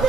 Hey,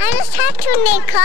I just talked to Nicole.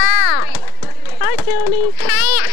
Hi, Tony. Hi,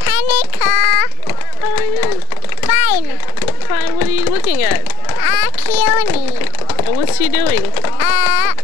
hi, Nicole. How are you? Fine. Fine. What are you looking at? Uh, Keone. And what's she doing? Uh,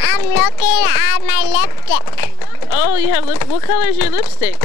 I'm looking at my lipstick. Oh, you have lip. What color is your lipstick?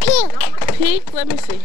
Pink. Pink. Let me see.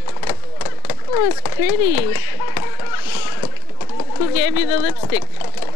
Oh, it's pretty. Who gave you the lipstick?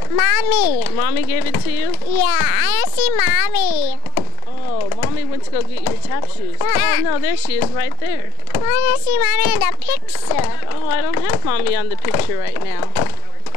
Mommy. Mommy gave it to you? Yeah, I see mommy. Oh, mommy went to go get your tap shoes. Uh-uh. Oh no, there she is, right there. I don't see mommy in the picture. Oh, I don't have mommy on the picture right now.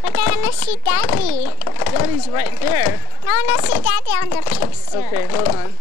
But I want to see daddy. Daddy's right there. I want to see daddy on the picture. Okay, hold on.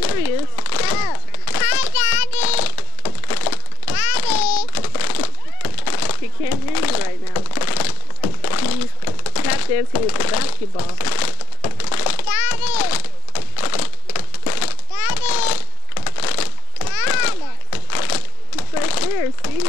There he is. Oh. Hi, daddy. Daddy. He can't hear you right now. He's tap dancing with the basketball. Daddy. Daddy. Dad. He's right there, see?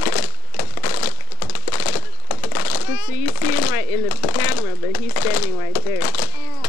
So, so you see him right in the camera, but he's standing right there, Oh.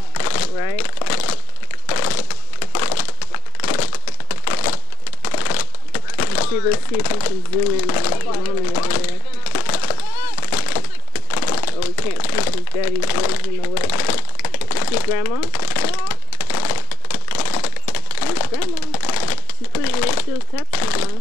right? Let's see, let's see if we can zoom in on mommy over there. Can't see because daddy's legs in the way. See grandma? There's grandma. She's putting Maceo's tap shoes on.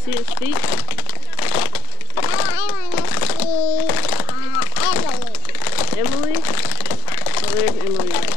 See his feet? I want to see Emily. Emily? Oh, there's Emily right.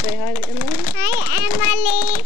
Say hi to Emily. Hi, Emily.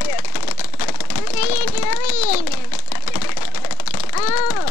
What are you doing? Oh,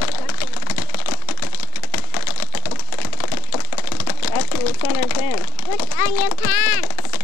Ask her what's on her pants. what's on your pants?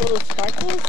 Little sparkles?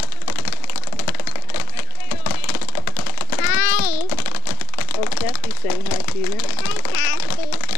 Hi. Oh, Kathy's saying hi to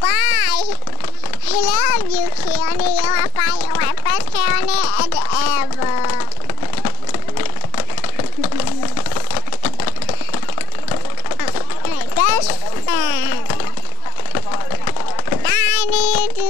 bye. I love you, Keone. You are my, you're my best Keone and ever. My best friend. Now I need to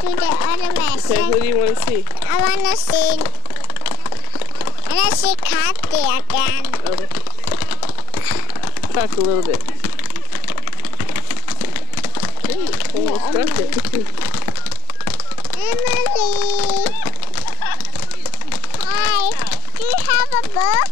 do the other Okay, message. who do you want to see? I want to see. I want to see Kathy again. Okay. Talk a little bit. Ooh, Emily. Hi. Do you have a book?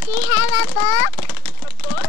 Do you have a book? A book?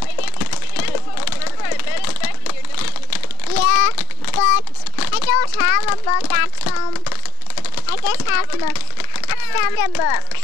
I gave you the hand. Remember, I betted back your nose. Yeah, but I don't have a book at home. I just have the some of the books.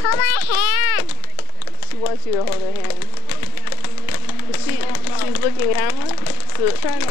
Hold my hand. She wants you to hold her hand. But She, she's looking at camera, so trying to.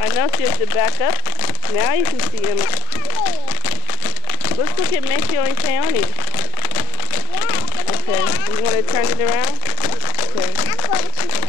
I know she has to back up. Now you can see him. Let's look at Maceo and Keone. Okay, you want to turn it around? Okay, I'm going to turn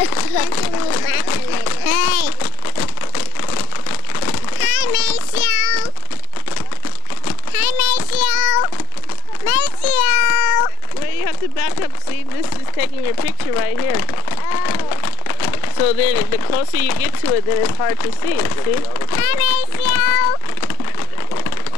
it alright. taking your picture right here. Oh. So then the closer you get to it, then it's hard to see see? Hi, Maceo.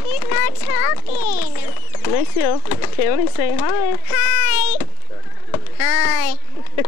He's not talking. Maceo, okay, let me say hi. Hi. Hi.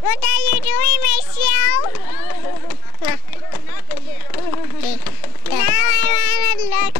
what are you doing, Maceo? now I want to look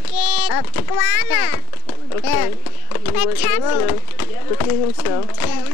at Guana. Okay. Uh, but Look at himself.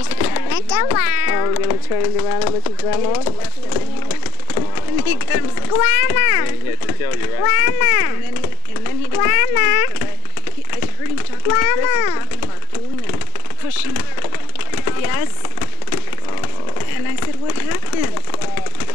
Yes, turn it Oh, around. we're gonna turn it around and look at grandma. And he comes, Grandma, He had to tell you, right? grandma, and then he, and then he didn't Grandma. tell me 'cause I, he, I heard him talking to Chris Grandma. talking about pulling and pushing. Yes. And I said, what happened?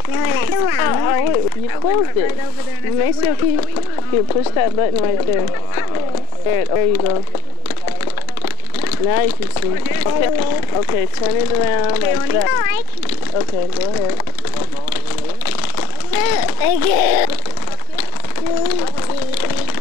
no, like Oh, grandma. oh wait, you closed it. right over there and I said, Macy, what okay. is going on? Here, push that button right there. There, there you go. Now you can see. Okay, okay turn it around like that. Okay, go ahead.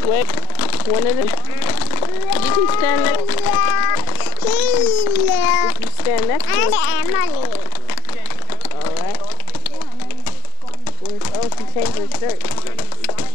Wait, one of the. You can stand next. You stand next to. Emily. All right. Where's, oh, she changed her shirt.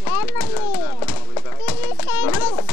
Emily. Did you change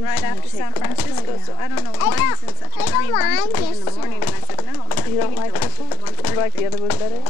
the We're shirt? stopping right after San Francisco, so I don't know I why don't- he's in such a I hurry. don't Why mind don't you leave in the morning? And I said, no, I'm not You don't like this one? after You like the other one better?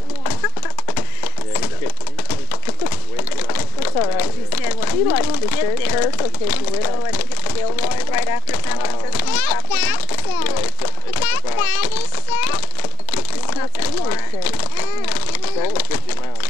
Yeah, he kicked me. Way too loud. That's all right. He said, well, He we likes won't the get shirt, so there. it's okay to wear So that. I think it's Gilroy right after San Francisco. That's Stop. that Yeah, shirt. it's, a, it's That's daddy's shirt. It's not that far. Shirt. Uh, over 50 miles.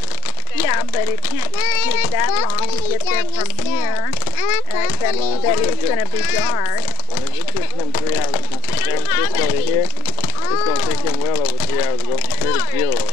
Yeah, but it can't take that long to get there from on your here. I want Uh, that, broccoli that on it's gonna be shirt. dark. Well, if it took him three hours from San Francisco to here, it's going to take him well over three hours to go from here to Gilroy.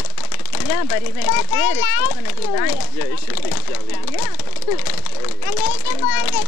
Yeah, but even if it did, it's still gonna be light. Yeah, it should be jolly. Yeah. I need the one that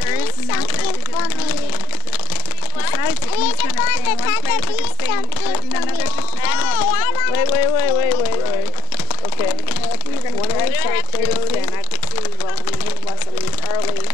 do something for me. Besides, if I need he's gonna one stay in that one can place, do can stay in, something in for another me. just Hey, Wait, wait, wait, wait, wait, wait. Okay. If we were gonna One drive at a time, straight through, then I could see, well, we he wants to leave early.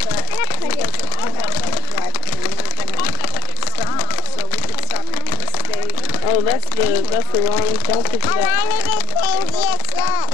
But he doesn't, we're not gonna drive through, we're gonna stop, so we could stop and stay. Oh, that's the that's the wrong. Don't push I that. wanted to change your shirt.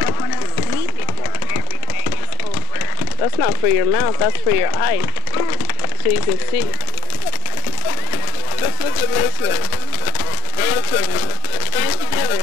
Don't wanna sleep before everything is over. That's not for your mouth. That's for your eyes, so you can see. Let's look at this one. Look at it. Stand together.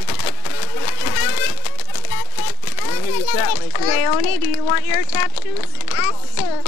When you tap me, Leonie, do you want your tap shoes? Asu.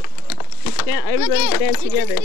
Stand. Everybody stand together.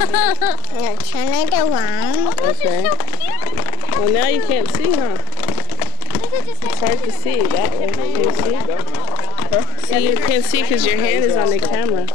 No, turn it around. Okay. Well, now you can't see, huh? It's hard to see that way. Can you see? See, you can't see because your hand is on the camera.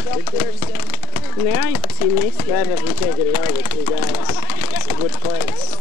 Now you can see Macy. Bad enough we can't get it out with three guys. Some good plans.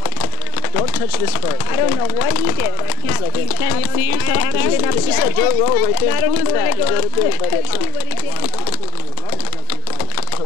Don't touch this part. I don't know what he did, I can't. It's okay. Can you see yourself there? It's just a dirt road right there. I don't Who is even wanna that? go Go up to bed, but there it's what he did.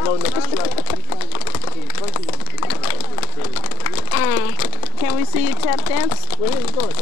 loading up the truck. Uh, Can we see you tap dance? Where are you going?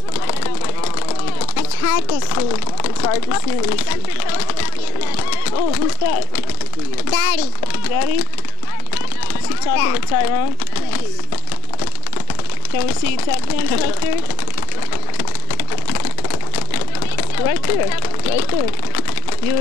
it's hard to see. It's hard to see. Let. Oh, who's that? Daddy. Daddy? Is he talking to Tyrone? Can we see you tap dance right there? Right there. Right there. You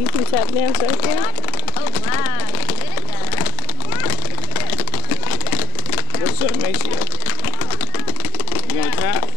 you can tap dance right there? What's up, Macy? You gonna tap?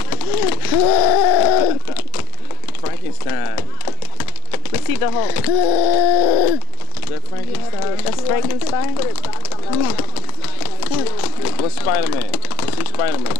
Frankenstein. Let's see the Hulk. Is that Frankenstein? That's Frankenstein? What's Spider-Man? Let's see Spider-Man.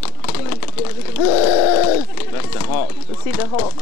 That's the Hulk. Let's see the Hulk.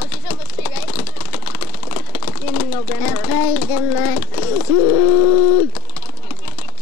In And November. Spider-Man.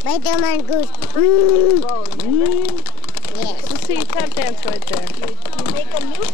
Mm. Spider-Man goes. Mm. Yes. Let's see you tap dance right there. You make a new,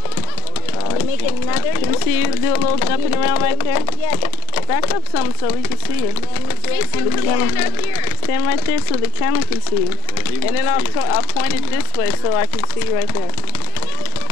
you make another Can you see you do a little jumping around right there? Yes. Back up some so we can see you. The camera. Stand right there so the camera can see you. Yeah, And then I'll, I'll point it this way so I can see you right there.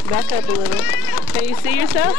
Back up a little. Can you see yourself?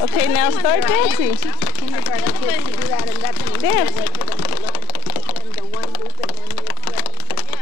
Okay, now start dancing. Kindergarten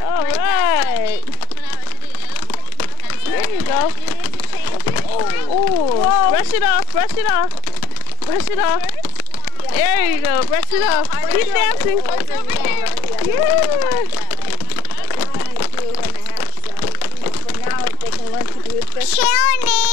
All right. There you go. Oh, brush it off, brush it off. Brush it off. There you go, brush it off. Keep dancing. Yeah. For now, if they can learn to do it this Shoni,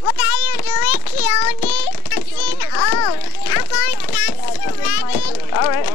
what are you do it, Keone? I'm saying, oh, I'm going to dance to ready. All right.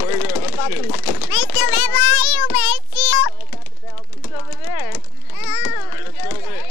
Where you at? Shit. Mr. Where are you, Matthew? He's over there. Oh. Let's go there.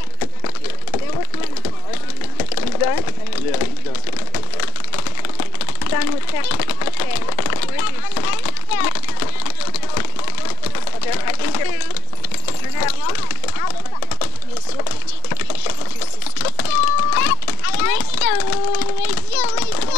They were kind of hard. He's done? Yeah, he's done. Done with that. Okay. Where's your, oh, there, I think they're, they're not,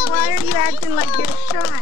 why are you acting like you're shy?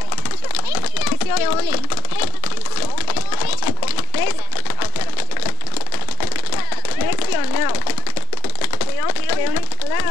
Macy, Macy, no. Leone, hello.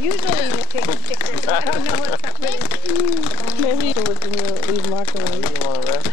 Usually we take pictures. I don't know what's happening. Maybe you can look in your, these locker rooms. You want to rest?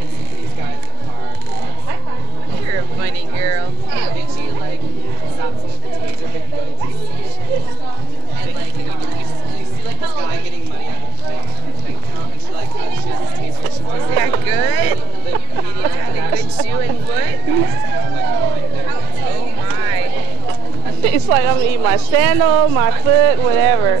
Like I'm gonna eat my sandal, my foot, whatever.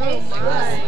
Oh my.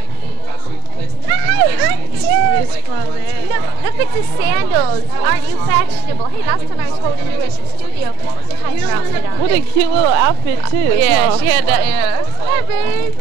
Hi, Paulette. Look, look at the sandals. Aren't you fashionable? Hey, last time I told you at the studio, you had your outfit on. What a cute little outfit too. Yeah, huh? she had that, yeah. Hi, babe.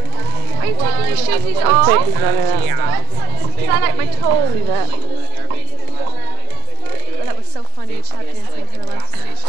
Are you taking your shoesies The off? tape is running out. Because I like my toes. See that? That was so funny. Tap dancing with her last night.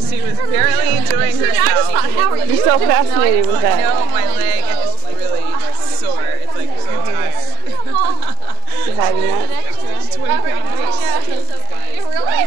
She was barely enjoying I just thought, herself. how are you You're so fascinated with that. No, my leg is really sore. It's like so mm-hmm. tired. She's hiding that. You really?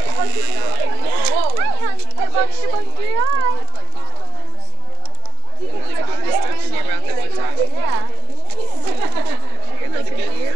Whoa. Hi, honey. I bumped your bumped your eye. Stuck in your mouth at one time. Yeah. Look at you.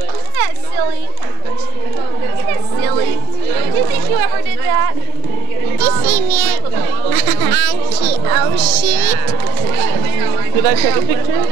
Isn't that silly? Isn't that silly? Do you think you ever did that? You see me at Auntie Oshie? Did I take a picture?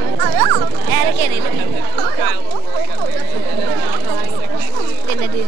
Oh, look. And again, it Then I do.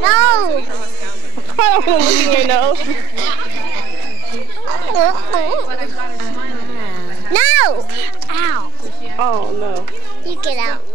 No. I don't want to look in your nose. No. Ow. Oh no. You get out.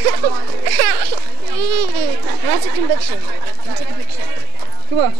That's a conviction. That's a conviction. Come on.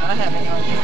I haven't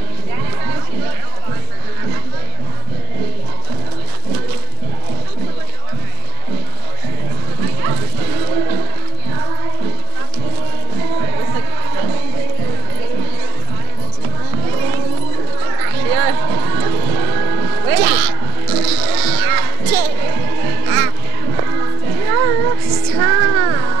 stop.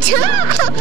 Stop.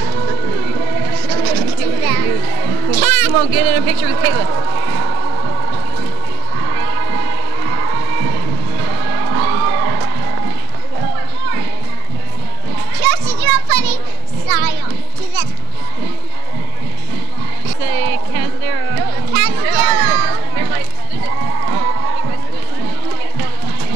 Come on, get in a picture with Caitlin.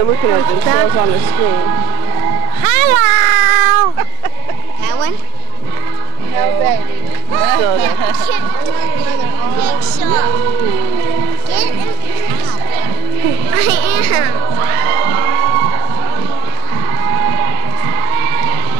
They're looking at themselves on the screen. Hello. that one? No, baby. So, Picture. Get I am.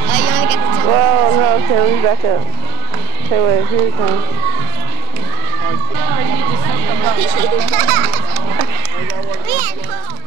Oh, you want to get the whoa, no, okay, let me back up. Okay, wait, here we come. Ben.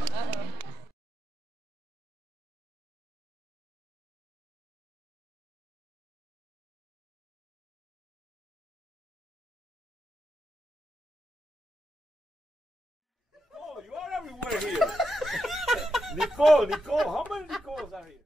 Nicole, Nicole, how many Nicoles are here?